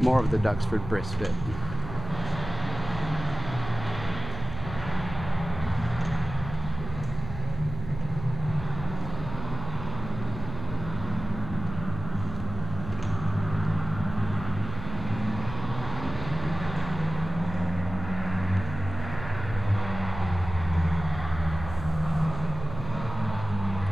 more of the Duxford brisket.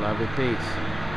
Lovely piece.